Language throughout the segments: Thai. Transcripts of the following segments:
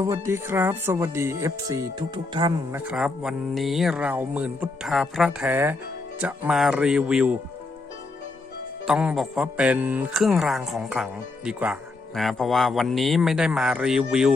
สวัสดีครับ สวัสดี FC ทุกทุกๆท่านนะครับ วันนี้เราหมื่นพุทธาพระแท้จะมารีวิว ต้องบอกว่าเป็นเครื่องรางของขลังดีกว่านะเพราะว่าวันนี้ไม่ได้มารีวิว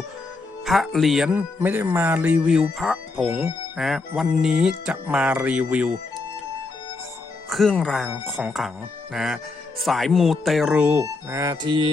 พระเหรียญไม่ได้มารีวิวพระผงนะวันนี้จะมารีวิว เครื่องรางของขลังนะสายมูเตรูนะที่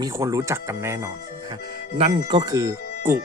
มีคนรู้จักกันแน่นอนนะนั่นก็คือกุ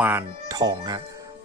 มารทองฮะ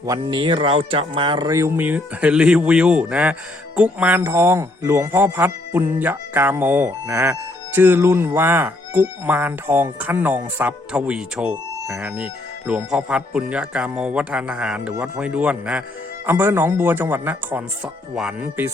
วันนี้เราจะมารีวิวรีวิวนะกุมารทอง หลวงพ่อพัดปุญญกาโมนะชื่อรุ่นว่ากุมารทองขนองทรัพย์ทวีโชคนะนี่หลวงพ่อพัดปุญญกาโมวัฒนอาหารหรือวัดห้วยด้วนนะอำเภอหนองบัวจังหวัดนครสวรรค์ปี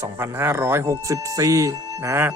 2564 นะ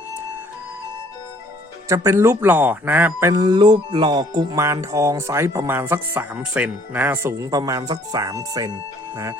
จะเป็นรูปหล่อนะ เป็นรูปหล่อกุมารทองไซส์ประมาณสัก 3 เซนนะ สูงประมาณสัก 3 เซนนะ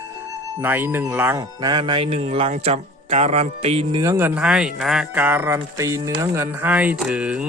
ในหนึ่งลังนะ ในหนึ่งลังจะการันตีเนื้อเงินให้นะ การันตีเนื้อเงินให้ถึง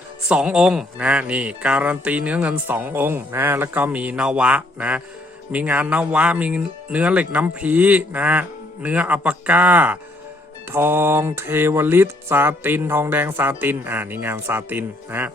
2 องค์นะนี่การันตีเนื้อเงิน 2 องค์นะ แล้วก็มีนวะนะ มีงานนวะ มีเนื้อเหล็กน้ำพีนะ เนื้ออัปปาก้า ทองเทวลิตซาติน ทองแดงซาติน อ่านี่งานซาตินนะ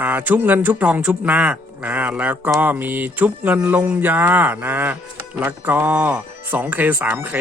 อ่าชุบเงินชุบทองชุบนาคนะแล้วก็มีชุบเงินลงยานะแล้วก็ 2K 3K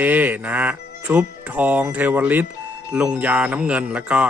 นะชุบทองเทวลิตลงยาน้ำเงินแล้วก็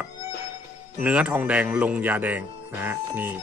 เนื้อทองแดงลงยาแดงนะนี่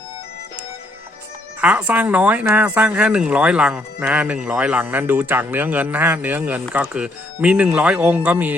พระสร้างน้อยนะสร้างแค่หนึ่งร้อยลังนะหนึ่งร้อยลังนั้นดูจากเนื้อเงินนะฮะเนื้อเงินก็คือมีหนึ่งร้อยองค์ก็มี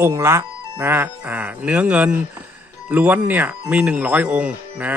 องค์ละนะอ่าเนื้อเงินล้วนเนี่ยมีหนึ่งร้อยองค์นะ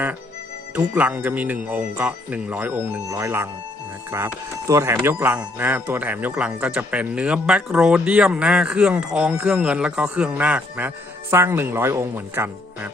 ทุกลังจะมีหนึ่งองค์ก็หนึ่งร้อยองค์หนึ่งร้อยลังนะครับ ตัวแถมยกลังนะตัวแถมยกลังก็จะเป็นเนื้อแบ็กโรเดียมนะเครื่องทองเครื่องเงินแล้วก็เครื่องนาคนะสร้าง 100 องค์เหมือนกันนะ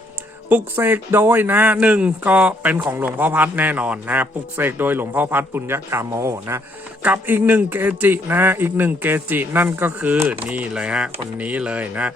ปลุกเสกโดยนะหนึ่งก็เป็นของหลวงพ่อพัดแน่นอนนะปลุกเสกโดยหลวงพ่อพัดปุญญกามโมนะกับอีกหนึ่งเกจินะอีกหนึ่งเกจินั่นก็คือนี่เลยฮะคนนี้เลยนะ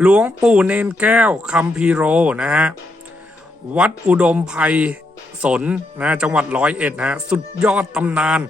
หลวงปู่เนนแก้วคัมพีโรนะฮะวัดอุดมภัยสนนะจังหวัดร้อยเอ็ดนะฮะสุดยอดตำนาน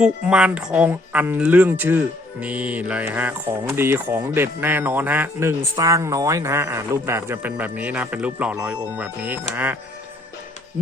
กุมารทองอันเรื่องชื่อ นี่เลยฮะ ของดีของเด็ดแน่นอนฮะหนึ่งสร้างน้อยนะฮะอ่ารูปแบบจะเป็นแบบนี้นะ เป็นรูปหล่อลอยองค์แบบนี้นะฮะ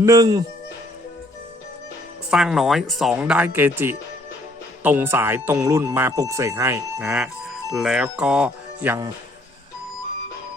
หนึ่งสร้างน้อยสองได้เกจิ ตรงสายตรงรุ่นมาปลุกเสกให้นะฮะแล้วก็ยัง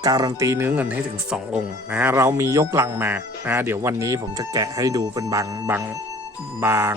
การันตีเนื้อเงินให้ถึง 2 องค์นะฮะเรามียกลังมานะเดี๋ยววันนี้ผมจะแกะให้ดูเป็นบางบางบาง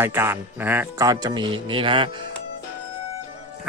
รายการนะฮะก็จะมีนี่นะฮะ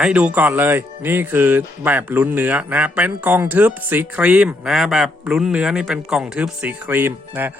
ให้ดูก่อนเลย นี่คือแบบลุ้นเนื้อนะ เป็นกล่องทึบสีครีมนะ แบบลุ้นเนื้อนี่เป็นกล่องทึบสีครีมนะ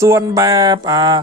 ส่วนแบบอ่า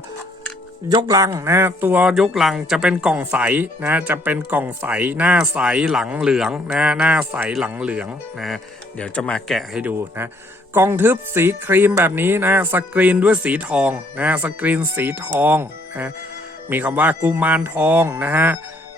ยกลังนะตัวยกลังจะเป็นกล่องใสนะจะเป็นกล่องใสหน้าใสหลังเหลืองนะหน้าใสหลังเหลืองนะเดี๋ยวจะมาแกะให้ดูนะกล่องทึบสีครีมแบบนี้นะสกรีนด้วยสีทองนะสกรีนสีทองนะมีคำว่ากุมารทองนะฮะ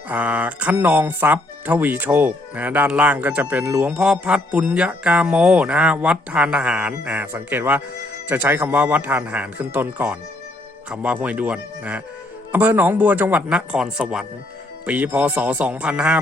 อ่าขนองทรัพย์ ทวีโชคนะด้านล่างก็จะเป็นหลวงพ่อพัดปุญญกาโมนะฮะวัดทานอาหารอ่าสังเกตว่าจะใช้คำว่าวัดทานอาหารขึ้นต้นก่อนคำว่าห้วยด้วนนะฮะอำเภอหนองบัวจังหวัดนครสวรรค์ ปีพศ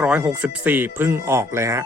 2564พิ่งออกเลยฮะ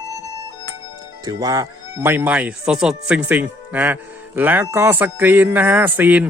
ถือว่าใหม่ๆ สดๆ สิงๆ นะ แล้วก็สกรีนนะฮะ ซีน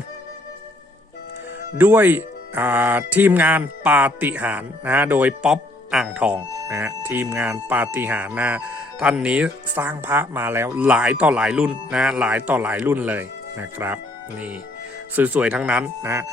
ด้วยทีมงานปาฏิหารนะฮะ โดยป๊อปอ่างทอง นะฮะทีมงานปาฏิหาริย์นะท่านนี้สร้างพระมาแล้วหลายต่อหลายรุ่นนะหลายต่อหลายรุ่นเลยนะครับนี่สวยๆทั้งนั้นนะ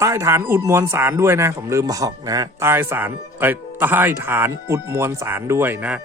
ใต้ฐานอุดมวลสารด้วยนะผมลืมบอกนะใต้สารเอ้ยใต้ฐานอุดมวลสารด้วยนะ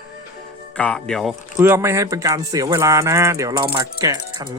ก็เดี๋ยวเพื่อไม่ให้เป็นการเสียเวลานะฮะเดี๋ยวเรามาแกะกัน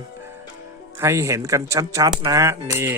ให้เห็นกันชัดๆนะฮะนี่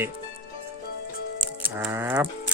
ครับ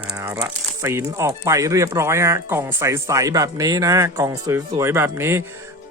อาละศีลออกไปเรียบร้อยฮะกล่องใสๆแบบนี้นะ กล่องสวยๆแบบนี้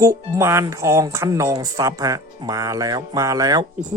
กุมารทองขนองทรัพย์ฮะ มาแล้วมาแล้วโอ้โห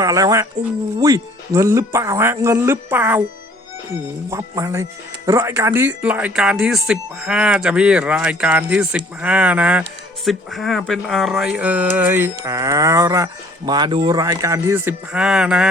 มาแล้วฮะโอ้ยเงินหรือเปล่าฮะ เงินหรือเปล่าโอ้วับมาเลย รายการที่รายการที่สิบห้าจ้ะพี่รายการที่สิบห้านะสิบห้าเป็นอะไรเอ่ยเอาละมาดูรายการที่สิบห้านะ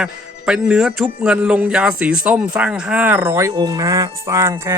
เป็นเนื้อชุบเงินลงยาสีส้มสร้าง 500 องค์นะฮะสร้างแค่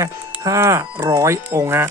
500 องค์ฮะ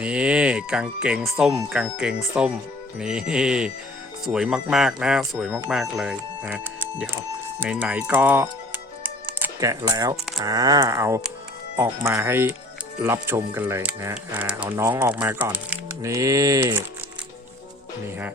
นี่กางเกงส้มกางเกงส้มนี่สวยมากๆนะสวยมากๆเลยนะเดี๋ยวไหนๆก็แกะแล้วอ่าเอาออกมาให้รับชมกันเลยนะอ่าเอาน้องออกมาก่อน นี่ นี่ฮะ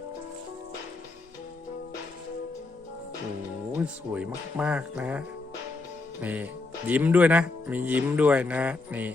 สวยมาก ๆนะฮะนี่ ยิ้มด้วยนะ มียิ้มด้วยนะ นี่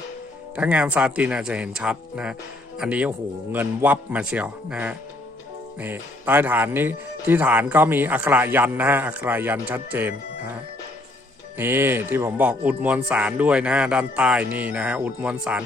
ถ้างานซาตินอาจจะเห็นชัดนะ อันนี้โอ้โหเงินวับมาเชียวนะฮะนี่ใต้ฐานนี้ที่ฐานก็มีอักระยันนะฮะอักระยันชัดเจนนะฮะนี่ที่ผมบอกอุดมวลสารด้วยนะฮะด้านใต้นี่นะฮะอุดมวลสาร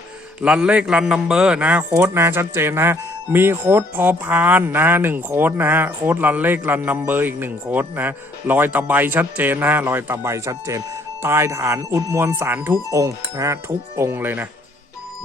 รันเลขรันนัมเบอร์นะโค้ดนะชัดเจนนะ มีโค้ดพอพานนะหนึ่งโค้ดนะฮะโค้ดรันเลขรันนัมเบอร์อีกหนึ่งโค้ดนะรอยตะไบชัดเจนนะฮะรอยตะไบชัดเจนใต้ฐานอุดมวลสารทุกองค์นะฮะทุกองค์เลยนะ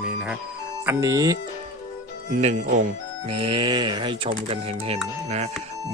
นี่นะฮะอันนี้หนึ่งองค์นี่ให้ชมกันเห็นเห็นๆนะ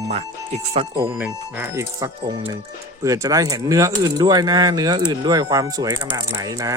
มาอีกสักองค์หนึ่งนะอีกสักองค์หนึ่งเพื่อจะได้เห็นเนื้ออื่นด้วยนะเนื้ออื่นด้วยความสวยขนาดไหนนะ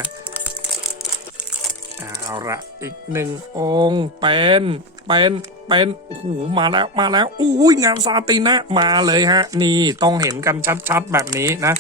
เอาละอีกหนึ่งองค์เป็นเป็นเป็นโอ้โหมาแล้วมาแล้วอุ้ยงานซาตินะมาเลยฮะ นี่ต้องเห็นกันชัดๆแบบนี้นะ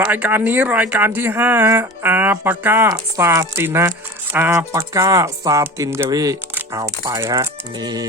รายการนี้รายการที่ห้าอาปาก้าซาตินะอาปาก้าซาตินจะพี่เอาไปฮะ นี่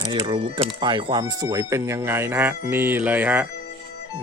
ให้รู้กันไปความสวยเป็นยังไงนะฮะ นี่เลยฮะ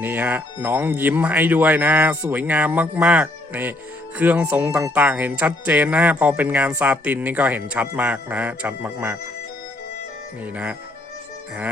นี่ฮะน้องยิ้มให้ด้วยนะ สวยงามมากๆนี่เครื่องทรงต่างๆ เห็นชัดเจนนะพอเป็นงานซาตินนี่ก็เห็นชัดมากนะชัดมากๆ นี่นะอ่า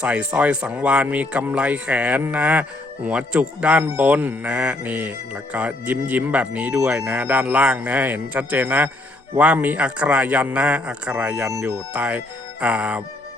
ใส่สร้อยสังวานมีกำไลแขนนะ หัวจุกด้านบนนะนี่แล้วก็ยิ้มยิ้มแบบนี้ด้วยนะ ด้านล่างนะเห็นชัดเจนนะ ว่ามีอักรายันนะอักรายันอยู่ใต้อ่า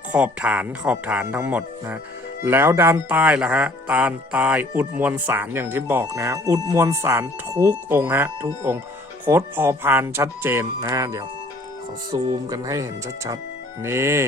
ขอบฐานขอบฐานทั้งหมดนะ แล้วด้านใต้ล่ะฮะด้านใต้อุดมวลสารอย่างที่บอกนะ อุดมวลสารทุกองค์ฮะ ทุกองค์โค้ดพอพานชัดเจนนะเดี๋ยว ขอซูมกันให้เห็นชัดๆ นี่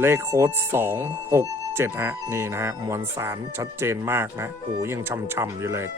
เลขโค้ดสองหกเจ็ดฮะนี่นะฮะมวลสารชัดเจนมากนะโอ้ยังช่ำๆอยู่เลย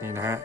นี่นะฮะ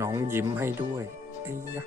น้องยิ้มให้ด้วยไอ้ยะ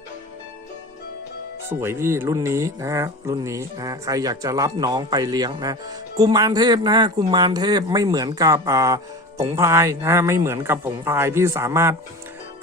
สวยพี่รุ่นนี้นะฮะรุ่นนี้นะฮะใครอยากจะรับน้องไปเลี้ยงนะกุมารเทพนะฮะกุมารเทพไม่เหมือนกับอ่าผงพรายนะฮะไม่เหมือนกับผงพรายพี่สามารถ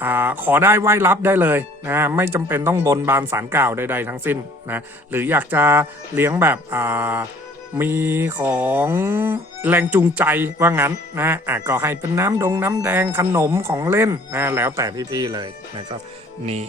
อ่าขอได้ไหว้รับได้เลยนะฮะไม่จำเป็นต้องบนบานสารกล่าวใด ๆ ทั้งสิ้นนะหรืออยากจะเลี้ยงแบบอ่ามีของแรงจูงใจว่างั้นนะอะก็ให้เป็นน้ำดงน้ำแดงขนมของเล่นนะแล้วแต่พี่ ๆ เลยนะครับนี่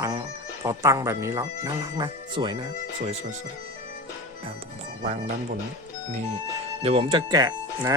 ตั้งพอตั้งแบบนี้แล้วน่ารักนะ สวยนะ สวยสวยสวยอ่าผมขอวางด้านบนนี่ เดี๋ยวผมจะแกะนะ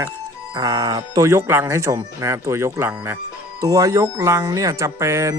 อ่าตัวยกลังให้ชมนะตัวยกลังนะ ตัวยกลังเนี่ยจะเป็น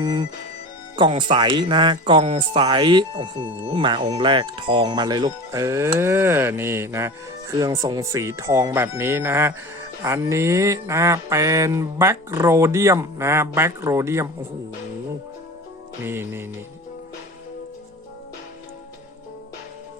กล่องใสนะกล่องใสโอ้โหมาองค์แรกทองมาเลยลูก เออนี่นะเครื่องทรงสีทองแบบนี้นะฮะอันนี้นะเป็นแบ็กโรเดียมนะแบ็กโรเดียมโอ้โห นี่นี่นี่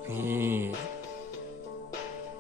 นี่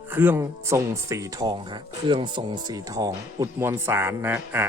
เครื่องทรงสีทองฮะ เครื่องทรงสีทอง อุดมวลสารนะ อะ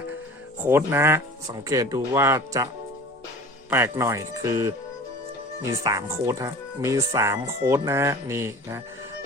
โค้ดนะ สังเกตดูว่าจะแปลกหน่อยคือมีสามโค้ดฮะ มีสามโค้ดนะฮะนี่นะ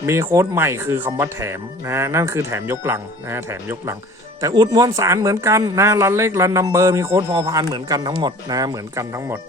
มีโค้ดใหม่คือคำว่าแถมนะ นั่นคือแถมยกหลังนะ แถมยกหลัง แต่อุดมวลสารเหมือนกันนะรันเลขรันนัมเบอร์มีโค้ดพอพานเหมือนกันทั้งหมดนะเหมือนกันทั้งหมด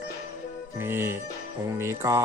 นี่องค์นี้ก็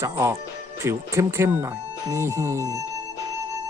จะออกผิวเข้มๆหน่อยนี่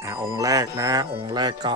อะองค์แรกนะ องค์แรกก็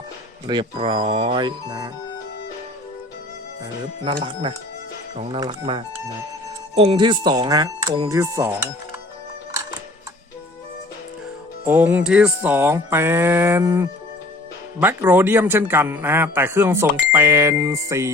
เรียบร้อยนะเออน่ารักนะน้องน่ารักมากนะองค์ที่สองฮะองค์ที่สององค์ที่สองเป็น แบ็กโรเดียมเช่นกันนะฮะแต่เครื่องทรงเป็นสี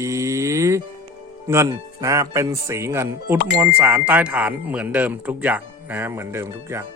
เงินนะฮะเป็นสีเงิน อุดมวลสารใต้ฐานเหมือนเดิมทุกอย่างนะฮะเหมือนเดิมทุกอย่าง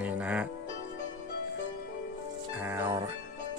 นี่นะฮะเอา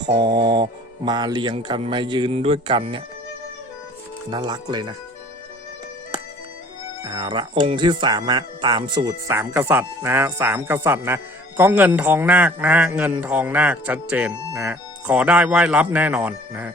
พอมาเรียงกันมายืนด้วยกันเนี่ยน่ารักเลยนะอาละองค์ที่สามฮะตามสูตรสามกษัตริย์นะฮะสามกษัตริย์นะ ก็เงินทองนาคนะฮะเงินทองนาคชัดเจนนะฮะขอได้ไหว้รับแน่นอนนะฮะ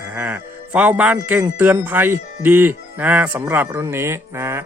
อ่าเฝ้าบ้านเก่งเตือนภัยดีนะสำหรับรุ่นนี้นะฮะ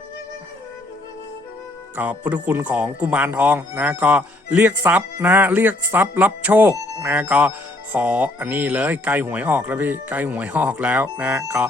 ก็พุทธคุณของกุมารทองนะก็เรียกทรัพย์นะเรียกทรัพย์รับโชคนะก็ขออันนี้เลยใกล้หวยออกแล้วพี่ใกล้หวยออกแล้วนะก็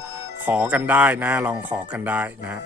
ขอกันได้นะลองขอกันได้นะ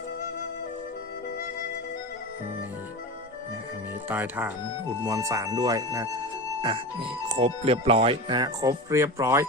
ตายฐานอุดมวลสารด้วยนะอะนี่ครบเรียบร้อยนะครบเรียบร้อย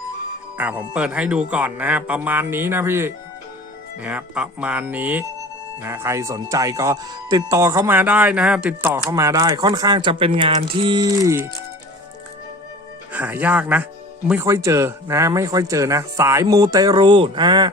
อะผมเปิดให้ดูก่อนนะประมาณนี้นะพี่นะประมาณนี้นะใครสนใจก็ติดต่อเข้ามาได้นะฮะติดต่อเข้ามาได้ค่อนข้างจะเป็นงานที่ หายากนะ ไม่ค่อยเจอนะ ไม่ค่อยเจอนะ สายมูเตรูนะฮะ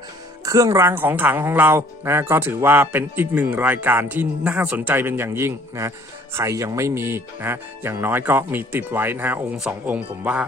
เครื่องรางของขลังของเรานะก็ถือว่าเป็นอีกหนึ่งรายการที่น่าสนใจเป็นอย่างยิ่งนะใครยังไม่มีนะอย่างน้อยก็มีติดไว้นะฮะองค์สององค์ผมว่า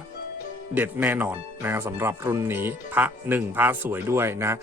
เด็ดแน่นอนนะสำหรับรุ่นนี้พระหนึ่งพระสวยด้วยนะ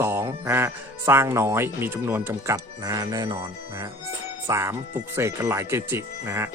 สองนะฮะสร้างน้อยมีจำนวนจำกัดนะฮะแน่นอนนะฮะสามปลุกเสกกันหลายเกจินะฮะ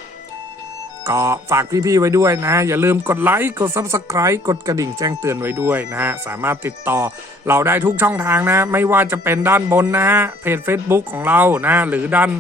ก็ฝากพี่ๆไว้ด้วยนะฮะอย่าลืมกดไลค์กด Subscribe กดกระดิ่งแจ้งเตือนไว้ด้วยนะฮะสามารถติดต่อเราได้ทุกช่องทางนะ ไม่ว่าจะเป็นด้านบนนะฮะเพจ Facebook ของเรานะหรือด้าน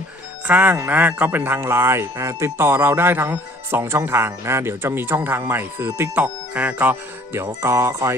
ข้างนะก็เป็นทางไลน์นะติดต่อเราได้ทั้ง 2 ช่องทางนะเดี๋ยวจะมีช่องทางใหม่คือ TikTok นะก็เดี๋ยวก็คอย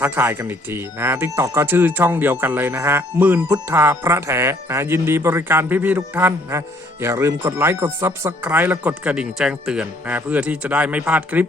ทักทายกันอีกทีนะทิกตอกก็ชื่อช่องเดียวกันเลยนะฮะหมื่นพุทธาพระแท้นะยินดีบริการพี่ๆทุกท่านนะอย่าลืมกดไลค์กด Subscribe และกดกระดิ่งแจ้งเตือนนะเพื่อที่จะได้ไม่พลาดคลิป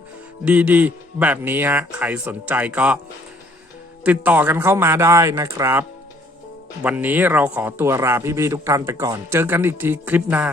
ดีๆ แบบนี้ฮะใครสนใจก็ ติดต่อกันเข้ามาได้นะครับ วันนี้เราขอตัวลาพี่ๆทุกท่านไปก่อน เจอกันอีกทีคลิปหน้า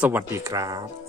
สวัสดีครับ